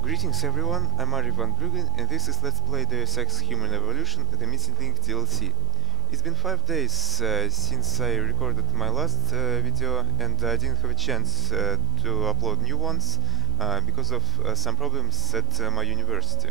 Greetings everyone, I'm Ari van Bruggen and this is Let's Play Deus Ex Human Revolution, the Missing Link DLC. It's been 5 days uh, since I recorded my last uh, video and I didn't have a chance uh, to upload new ones uh, because of uh, some problems at uh, my university.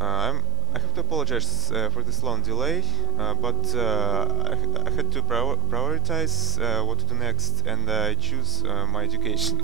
I have to apologize for this long delay, but I, I, had to prior prioritize what to do next and I choose my education,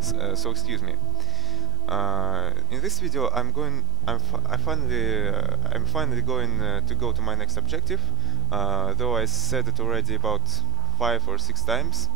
so excuse me. Uh, in this video, I'm going. I'm I finally. Uh, I'm finally going uh, to go to my next objective. Uh, though I said it already about five or six times.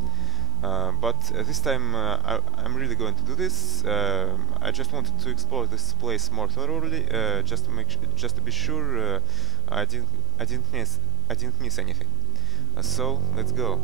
Uh, but this time I, am really going to do this. I just wanted to explore this place more thoroughly, just to make, just to be sure I didn't, I didn't miss, I didn't miss anything. so let's go.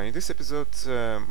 Uh, in this episode, um,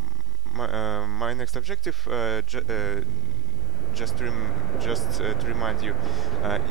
my, uh, my, next objective, uh, ju uh, just to just to remind you,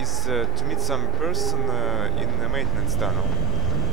is to meet some person in the maintenance tunnel.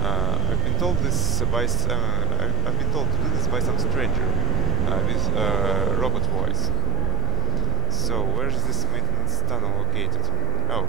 I've been told this by I've been told to do this by some stranger with robot voice. So, where is this maintenance tunnel located? Oh,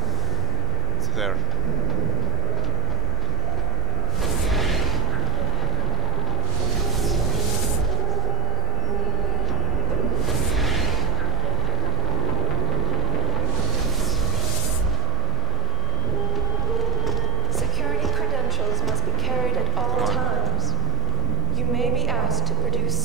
it's there.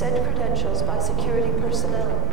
Said credentials by security personnel.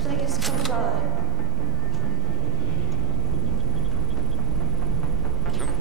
Please comply.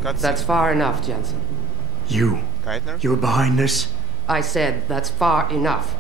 That's far enough, Jensen. You. Keitner? You're behind this? I said that's far enough.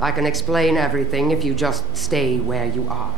I can explain everything if you just stay where you are.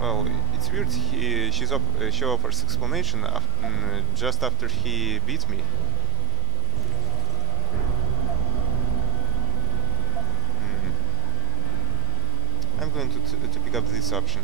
Well, it's weird he, she's off, uh, she offers explanation af mm, just after he beats me. I'm going to, to pick up this option.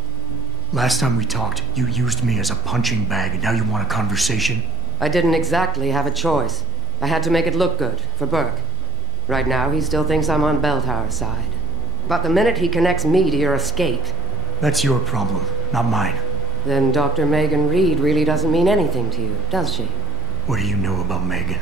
Last time we talked, you used me as a punching bag, and now you want a conversation? I didn't exactly have a choice. I had to make it look good, for Burke. Right now, he still thinks I'm on Belltower's side. But the minute he connects me to your escape... That's your problem, not mine. Then Dr. Megan Reed really doesn't mean anything to you, does she? What do you know about Megan?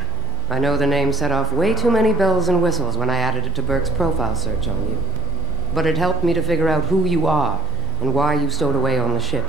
I know the name set off way too many bells and whistles when I added it to Burke's profile search on you but it helped me to figure out who you are and why you stowed away on the ship.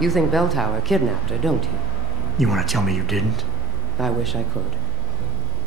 You think Belltower kidnapped her, don't you? You want to tell me you didn't? I wish I could.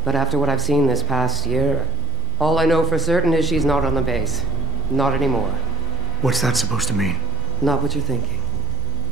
But after what I've seen this past year, all I know for certain is she's not on the base. Not anymore. What's that supposed to mean? Not what you're thinking.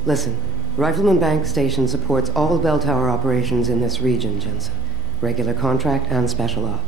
Listen, Rifleman Bank Station supports all Belltower operations in this region, Jensen. Regular contract and special op.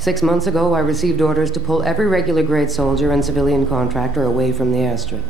Six months ago, I received orders to pull every regular grade soldier and civilian contractor away from the airstrip.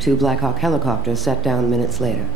Two Black Hawk helicopters set down minutes later.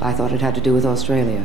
I thought it had to do with Australia,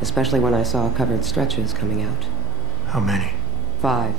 especially when I saw covered stretchers coming out. How many? Five.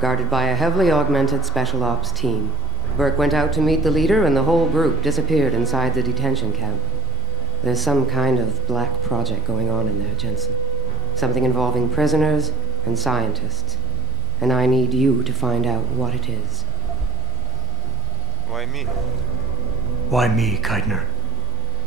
Guarded by a heavily augmented special ops team. Burke went out to meet the leader, and the whole group disappeared inside the detention camp. There's some kind of black project going on in there, Jensen. Something involving prisoners and scientists and I need you to find out what it is. Why me? Why me, Keitner?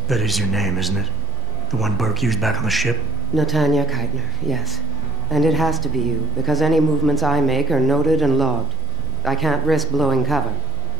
That is your name, isn't it? The one Burke used back on the ship? Netanya Keitner, yes. And it has to be you, because any movements I make are noted and logged. I can't risk blowing cover.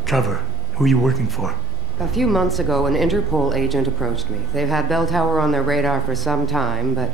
Cover? Who are you working for? A few months ago, an Interpol agent approached me. They've had Belltower on their radar for some time, but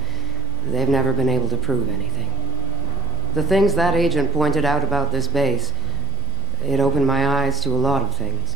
they've never been able to prove anything. The things that agent pointed out about this base, it opened my eyes to a lot of things.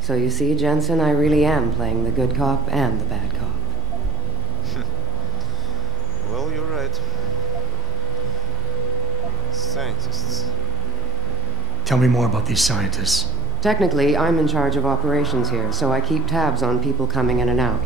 So you see, Jensen, I really am playing the good cop and the bad cop. well, you're right. Scientists. Tell me more about these scientists. Technically, I'm in charge of operations here, so I keep tabs on people coming in and out.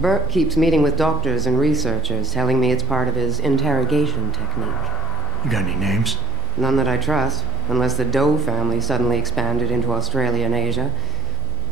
Burke keeps meeting with doctors and researchers, telling me it's part of his interrogation technique. You got any names? None that I trust, unless the Doe family suddenly expanded into Australia and Asia.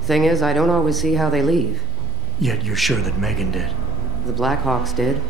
Thing is, I don't always see how they leave. Yet you're sure that Megan did? The Blackhawks did.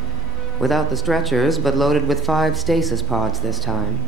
Without the stretchers, but loaded with five stasis pods this time.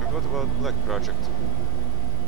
And what about Black Project?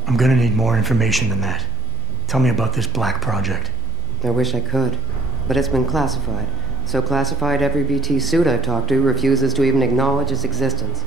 I'm gonna need more information than that. Tell me about this Black Project. I wish I could, but it's been classified. So classified every BT suit I've talked to refuses to even acknowledge its existence.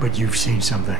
But you've seen something.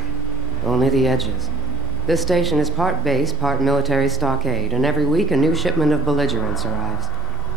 Only the edges. This station is part base, part military stockade, and every week a new shipment of belligerents arrives.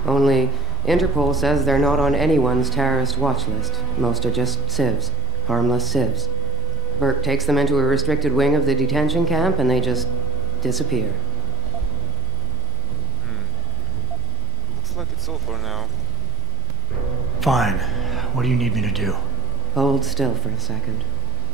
Only, Interpol says they're not on anyone's terrorist watch list. Most are just civs. Harmless civs. Burke takes them into a restricted wing of the detention camp, and they just disappear. Hmm. Looks like it's all for now. Fine. What do you need me to do? Hold still for a second.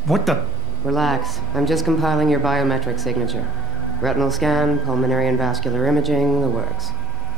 What the? Relax. I'm just compiling your biometric signature. Retinal scan, pulmonary and vascular imaging, the works.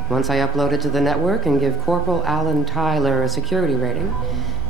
Once I upload it to the network and give Corporal Alan Tyler a security rating,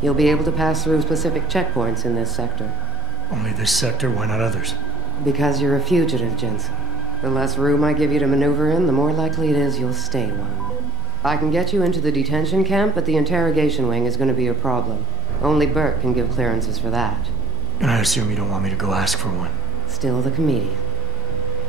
you'll be able to pass through specific checkpoints in this sector. Only this sector, why not others? Because you're a fugitive, Jensen. The less room I give you to maneuver in, the more likely it is you'll stay one. I can get you into the detention camp, but the interrogation wing is going to be a problem. Only Burke can give clearances for that. And I assume you don't want me to go ask for one. Still the comedian.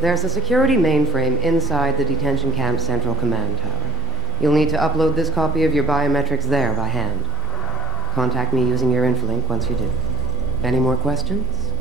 There's a security mainframe inside the detention camp's central command tower. You'll need to upload this copy of your biometrics there by hand. Contact me using your Infolink once you do. Any more questions?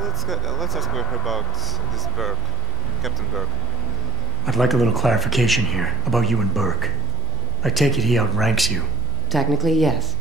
Let's go, uh, let's ask her about this Burke, Captain Burke. I'd like a little clarification here about you and Burke. I take it he outranks you. Technically, yes.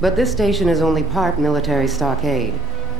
But this station is only part military stockade.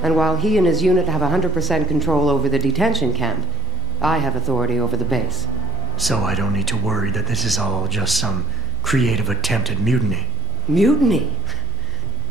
And while he and his unit have 100% control over the detention camp, I have authority over the base. So I don't need to worry that this is all just some creative attempt at mutiny. Mutiny?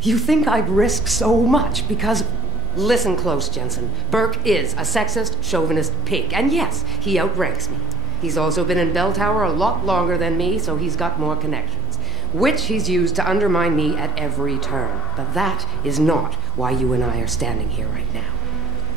You think I'd risk so much because. Listen close, Jensen. Burke is a sexist, chauvinist pig. And yes, he outranks me. He's also been in Belltower a lot longer than me, so he's got more connections. Which he's used to undermine me at every turn. But that is not why you and I are standing here right now.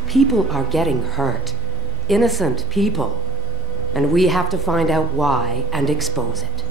People are getting hurt. Innocent people. And we have to find out why and expose it.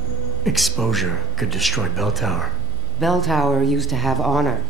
Exposure could destroy Belltower. Bell Tower used to have honor.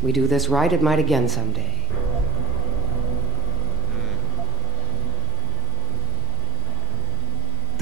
We do this right, it might again someday.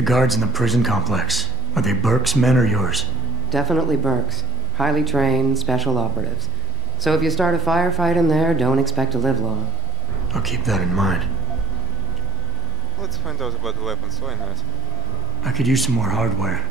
The guards in the prison complex. Are they Burke's men or yours? Definitely Burke's. Highly trained, special operatives. So if you start a firefight in there, don't expect to live long. I'll keep that in mind. Let's find out about the weapons, why not? I could use some more hardware.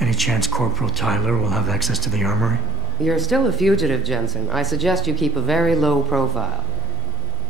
Any chance Corporal Tyler will have access to the armory? You're still a fugitive, Jensen. I suggest you keep a very low profile.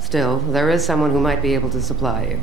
Still, there is someone who might be able to supply you.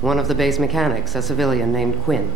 One of the base mechanics, a civilian named Quinn.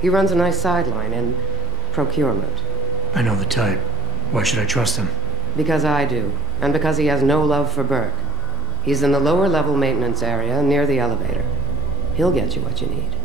He runs a nice sideline in procurement. I know the type. Why should I trust him? Because I do, and because he has no love for Burke. He's in the lower level maintenance area near the elevator. He'll get you what you need.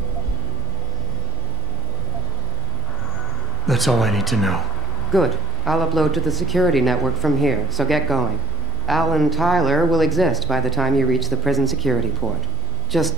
That's all I need to know. Good. I'll upload to the security network from here, so get going. Alan Tyler will exist by the time you reach the prison security port. Just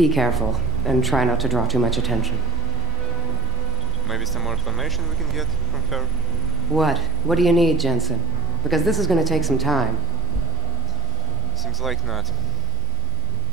be careful, and try not to draw too much attention. Maybe some more information we can get from her? What? What do you need, Jensen? Because this is gonna take some time. Seems like not.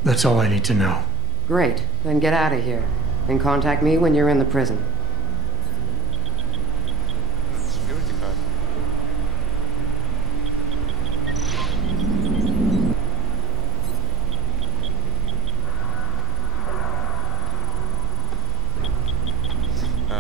That's all I need to know. Great. Then get out of here. And contact me when you're in the prison.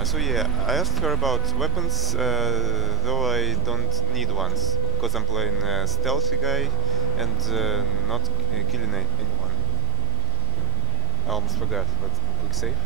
So yeah, I asked her about weapons, uh, though I don't need ones, because I'm playing a stealthy guy and uh, not killing anyone. I almost forgot, but quick save.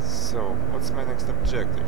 So, what's my next objective?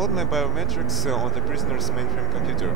Upload my biometrics uh, on the prisoner's mainframe computer.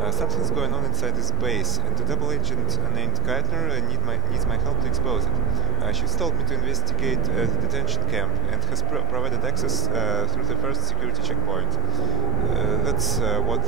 Uh, something's going on inside this base, and the double agent named Keitner uh, need my, needs my help to expose it. Uh, she's told me to investigate uh, the detention camp and has pro provided access through the first security checkpoint. That's what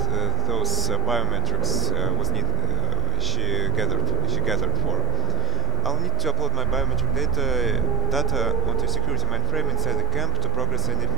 those biometrics was need. She gathered she gathered for. I'll need to upload my biometric data data onto a security mainframe inside the camp to progress any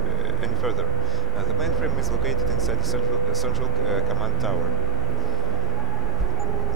any further. Uh, the mainframe is located inside the central uh, central uh, command tower.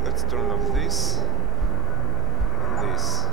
Let's turn off this and this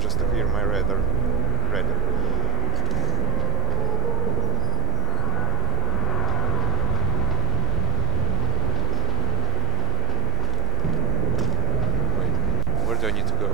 just to clear my radar. Radar. Wait, where do I need to go?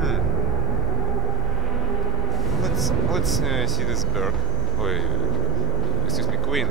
Hmm. Let's let's uh, see this Berg. Wait, uh, excuse me, Queen.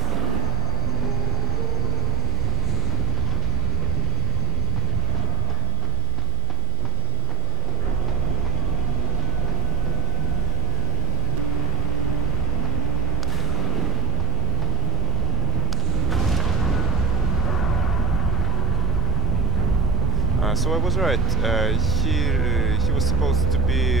Uh, so I was right. Uh, he uh, he was supposed to be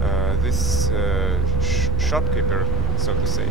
uh, this uh, sh shopkeeper, so to say.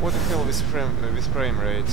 What the hell with frame uh, with frame rate?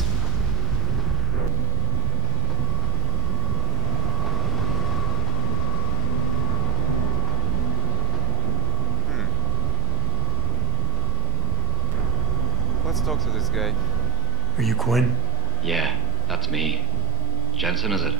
Hmm. Let's talk to this guy. Are you Quinn? Yeah, that's me. Jensen, is it?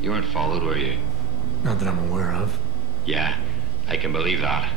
You weren't followed, were you? Not that I'm aware of. Yeah, I can believe that.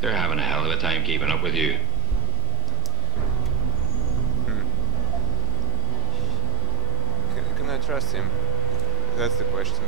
They're having a hell of a time keeping up with you. Hmm. Can, can I trust him? That's the question.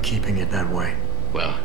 On keeping it that way. Well,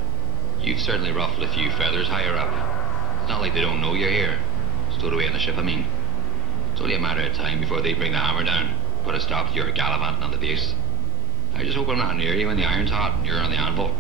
you've certainly ruffled a few feathers higher up. It's not like they don't know you're here. Stowed away on the ship, I mean. It's only a matter of time before they bring the hammer down. Put a stop to your gallivanting on the base. I just hope I'm not near you when the iron's hot and you're on the anvil.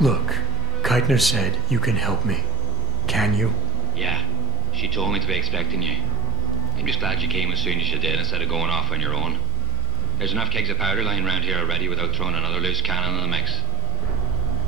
Look, Keitner said you can help me. Can you? Yeah, she told me to be expecting you. I'm just glad you came as soon as you did instead of going off on your own. There's enough kegs of powder lying around here already without throwing another loose cannon in the mix.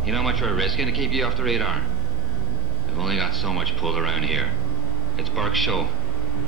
You know how much we're risking to keep you off the radar? We've only got so much pull around here. It's Burke's show,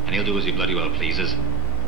and he'll do as he bloody well pleases,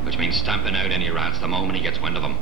which means stamping out any rats the moment he gets wind of them.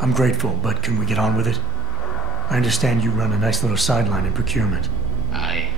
I'm grateful, but can we get on with it? I understand you run a nice little sideline in procurement. Aye.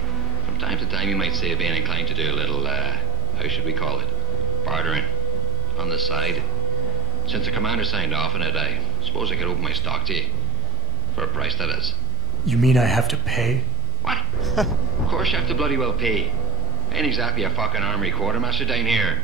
From time to time you might say being inclined to do a little, uh, how should we call it? Bartering. On the side. Since the commander signed off on it, I suppose I could open my stock to you. For a price, that is. You mean I have to pay? What? of course you have to bloody well pay. I ain't exactly a fucking armory quartermaster down here.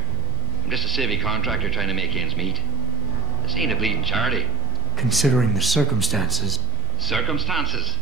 I'm just a civvy contractor trying to make ends meet. This ain't a bleeding charity. Considering the circumstances, Circumstances?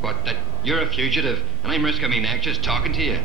What, that you're a fugitive and I'm risking my neck just talking to you?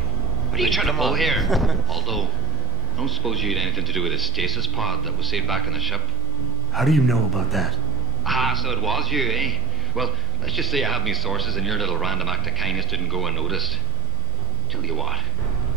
What are you trying Come to pull on. here? Although, I don't suppose you had anything to do with the stasis pod that was saved back on the ship. how do you know about that? Ah, so it was you, eh? Well, let's just say I have me sources and your little random act of kindness didn't go unnoticed. Tell you what,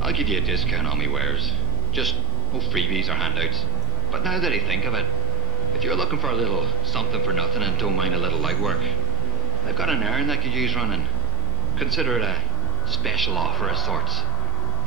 I'll give you a discount on me wares. Just no freebies or handouts. But now that I think of it, if you're looking for a little something for nothing and don't mind a little legwork, I've got an errand that could use running. Consider it a special offer of sorts.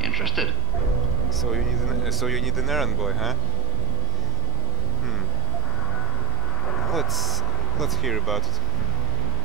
Interested? So you need an, so you need an errand boy, huh? Hmm. Let's let's hear about it.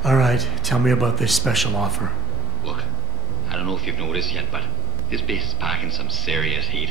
All right, tell me about this special offer. Look, I don't know if you've noticed yet, but this base is packing some serious heat.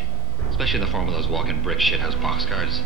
Especially in the form of those walking brick shithouse boxcars.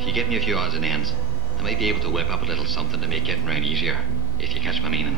If you get me a few odds and ends, I might be able to whip up a little something to make getting around easier, if you catch my meaning.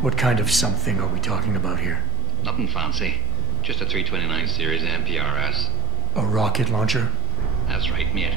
What kind of something are we talking about here? Nothing fancy, just a 329 series MPRS. A rocket launcher? That's right, mate.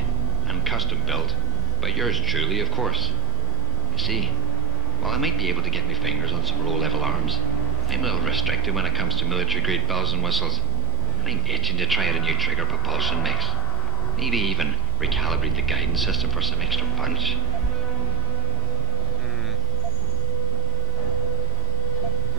And custom built. By yours truly, of course. You see, while I might be able to get my fingers on some low-level arms, I'm a little restricted when it comes to military-grade bells and whistles. And I'm itching to try out a new trigger propulsion mix. Maybe even recalibrate the guidance system for some extra punch. Hmm.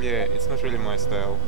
Yeah, it's not really my style.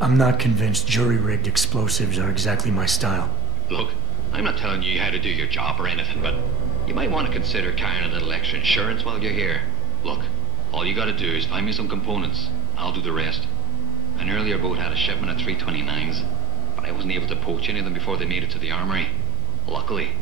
I'm not convinced jury-rigged explosives are exactly my style. Look, I'm not telling you how to do your job or anything, but You might want to consider carrying a little extra insurance while you're here. Look, all you gotta do is find me some components. I'll do the rest. An earlier boat had a shipment of 329s, but I wasn't able to poach any of them before they made it to the armory. Luckily,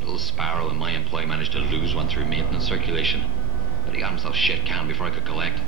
a little Sparrow in my employ managed to lose one through maintenance circulation, but he got himself shit canned before I could collect.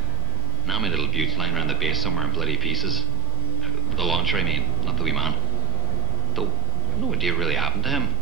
Now my little bute's lying around the base somewhere in bloody pieces. The launcher, I mean, not the wee man. Though, no idea really happened to him.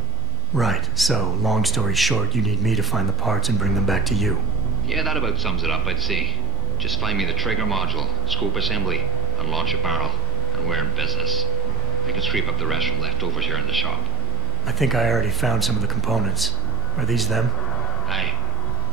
Right, so, long story short, you need me to find the parts and bring them back to you. Yeah, that about sums it up, I'd say. Just find me the trigger module, scope assembly, and launcher barrel, and we're in business. I can scrape up the rest from leftovers here in the shop. I think I already found some of the components. Are these them? Aye.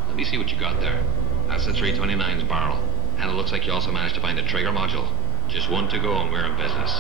Let me see what you got there. That's the 329's barrel. And it looks like you also managed to find the trigger module. Just one to go and we're in business.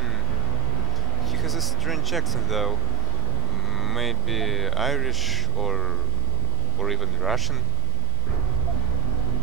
Hmm. He has a strange accent though. Maybe Irish or or even Russian.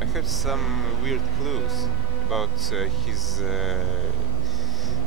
I have some weird clues about uh, his uh,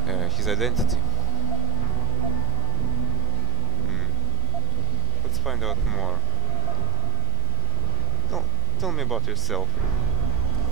uh, his identity. Hmm. Let's find out more. Tell, tell me about yourself.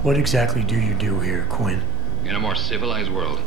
What exactly do you do here, Quinn? In a more civilized world,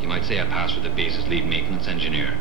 you might say I pass for the base's lead maintenance engineer.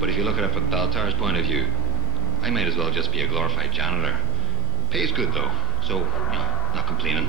But if you look at it from Belltower's point of view, I might as well just be a glorified janitor. Pays good though, so, you not complaining.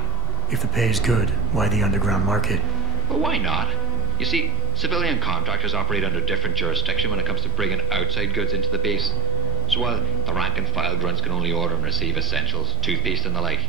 If the pay is good, why the underground market? Well, why not? You see, civilian contractors operate under different jurisdiction when it comes to bringing outside goods into the base. So while the rank and file grunts can only order and receive essentials, toothpaste and the like,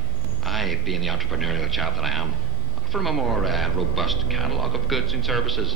I, being the entrepreneurial chap that I am, offer them a more uh, robust catalogue of goods and services.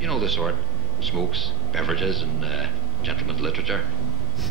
You know the sort. Smokes, beverages, and uh, gentleman's literature.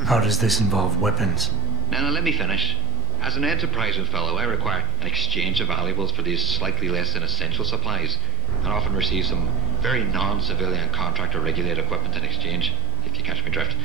How does this involve weapons? Now, now, let me finish. As an enterprising fellow, I require an exchange of valuables for these slightly less than essential supplies, and often receive some very non-civilian contractor regulated equipment in exchange, if you catch my drift.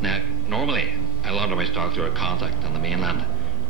Now, normally, I launder my stock through a contact on the mainland,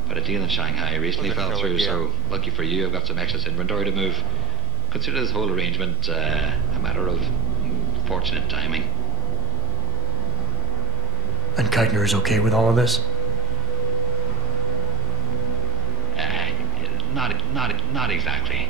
but a deal in Shanghai recently fell through, again? so lucky for you, I've got some excess inventory to move. Consider this whole arrangement uh, a matter of fortunate timing. And Keitner is okay with all of this? Not, not, not exactly.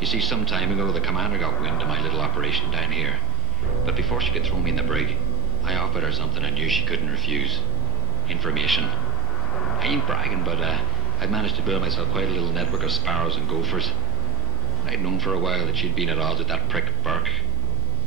You see, some time ago, the commander got wind of my little operation down here. But before she could throw me in the brig, I offered her something I knew she couldn't refuse. Information. I ain't bragging, but uh, I'd managed to build myself quite a little network of sparrows and gophers. I'd known for a while that she'd been at odds with that prick Burke.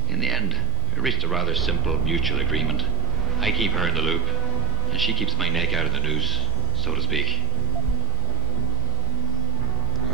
In the end, we reached a rather simple mutual agreement. I keep her in the loop, and she keeps my neck out of the noose, so to speak.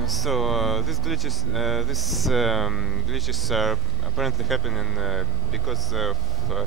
So uh, these glitches, uh, these um, glitches are apparently happening uh, because of uh,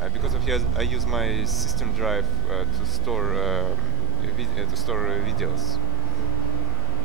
uh, because of yes, I use my system drive uh, to store uh, uh, to store uh, videos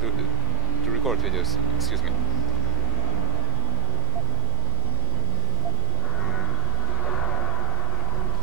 to, to record videos. Excuse me.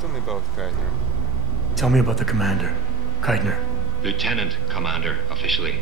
Tell me about Keitner. Tell me about the commander, Keitner. Lieutenant Commander, officially.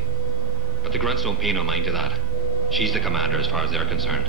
But the grunts don't pay no mind to that. She's the commander as far as they're concerned.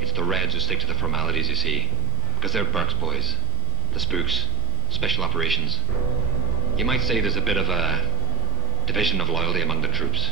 It's the Reds who stick to the formalities, you see. Because they're Burke's boys. The spooks. Special operations. You might say there's a bit of a division of loyalty among the troops.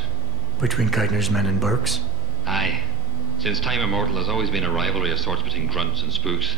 Between Keitner's men and Burke's? Aye. Since time immortal, there's always been a rivalry of sorts between grunts and spooks.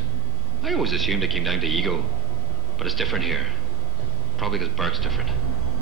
I always assumed it came down to ego. But it's different here. Probably because Burke's different.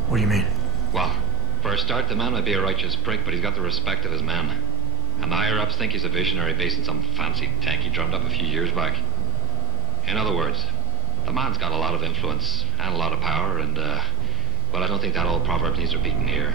What do you mean? Well, for a start, the man might be a righteous prick, but he's got the respect of his men. And the higher-ups think he's a visionary based on some fancy tank he drummed up a few years back. In other words, the man's got a lot of influence and a lot of power, and, uh, well, I don't think that old proverb needs repeating here.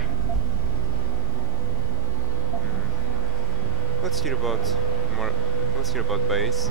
Let's hear about more. Let's hear about base.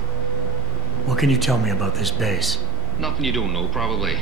What can you tell me about this base? Nothing you don't know, probably.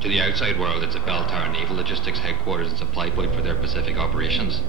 To the outside world, it's a Belltower Naval Logistics headquarters and supply point for their Pacific operations.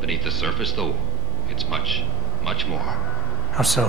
Beneath the surface, though, it's much, much more. How so?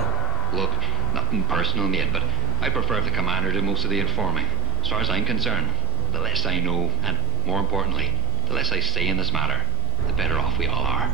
Look, nothing personal, mate, but I prefer if the commander did most of the informing. As far as I'm concerned, the less I know, and more importantly, the less I say in this matter, the better off we all are.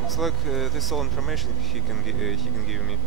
Looks like uh, this all information he can uh, he can give me.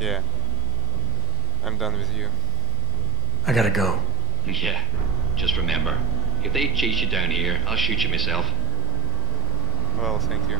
Yeah. I'm done with you. I gotta go. Yeah, just remember, if they chase you down here, I'll shoot you myself. Well, thank you.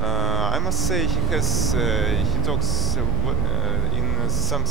Uh, I must say he has uh, he talks uh, uh, in uh, some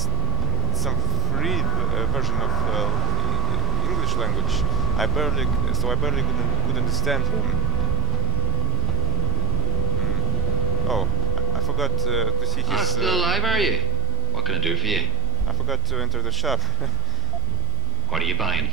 some free uh, version of uh, English language. I barely so I barely could, could understand him. Forgot uh, to see Ah, his. still uh, alive, are you? What can I do for you? I forgot to enter the shop. What are you buying?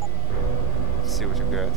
Let's see what you got.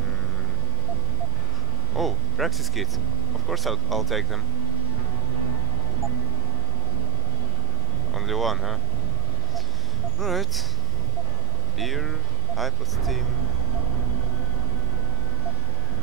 Hmm. Oh, Praxis kits. Of course I'll, I'll take them. Only one, huh? Alright. Beer, Hypostim.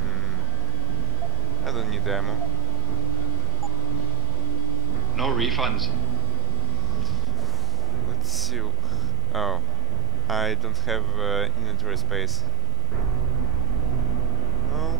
Hmm. I don't need ammo. No refunds. Let's see. Oh, I don't have uh, inventory space. Hmm.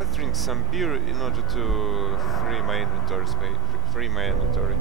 Let's drink some beer in order to free my inventory space. Free my inventory.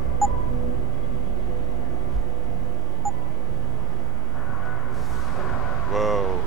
Whoa.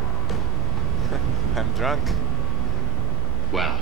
I'm drunk. Well,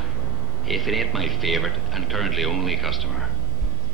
if it ain't my favourite and currently only customer,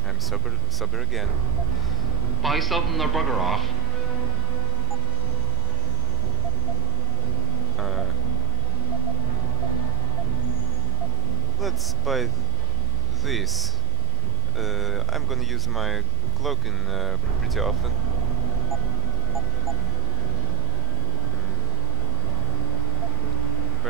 I'm sober, sober again. buy something or bugger off. Uh, let's buy this. Uh, I'm gonna use my cloaking uh, pretty often.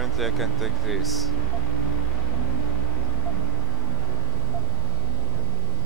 Apparently I can take this.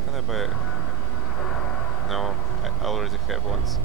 Can I buy... No, I already have ones.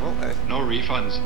Well, I No refunds.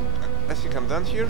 I think I'm done here.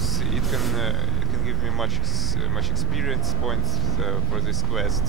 I it can uh, it can give me much ex much experience points uh, for this quest.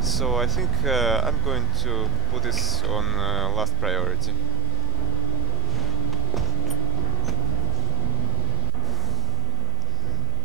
So I think uh, I'm going to put this on uh, last priority.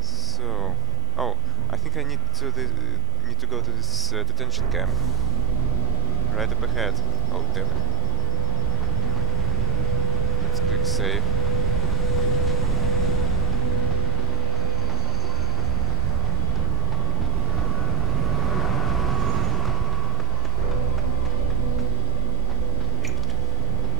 So, oh, I think I need to need to go to this uh, detention camp. Right up ahead. Oh damn it! Let's click save.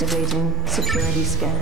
Activating security scan.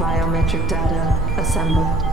Biometric data assembled.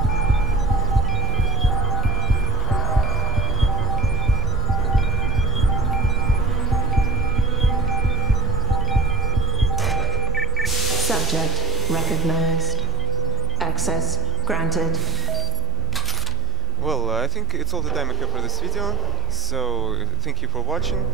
Think it's all the time I have for this video, so uh, thank you for watching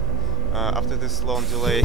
uh, after this long delay,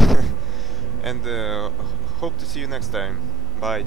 and uh, hope to see you next time. Bye.